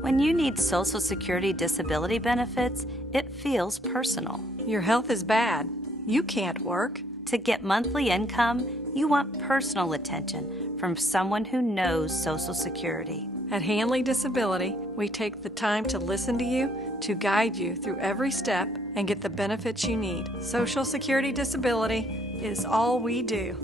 When you need Social Security disability benefits, it feels personal. Your health is bad. You can't work. To get monthly income, you want personal attention from someone who knows Social Security. At Hanley Disability, we take the time to listen to you, to guide you through every step, and get the benefits you need. Social Security disability is all we do.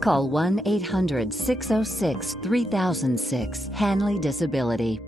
Call 1 800 606 3006 Hanley Disability.